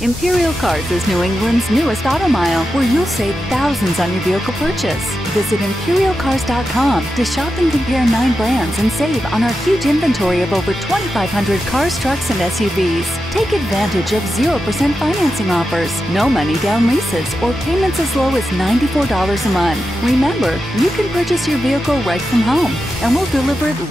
Imperial Cars is New England's newest auto mile, where you'll save thousands on your vehicle purchase. Visit ImperialCars.com to shop and compare nine brands and save on our huge inventory of over 2,500 cars, trucks, and SUVs. Take advantage of 0% financing offers, no money down leases, or payments as low as $94 a month. Remember, you can purchase your vehicle right from home, and we'll deliver it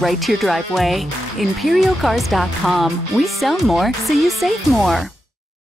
right to your driveway. ImperialCars.com. We sell more, so you save more.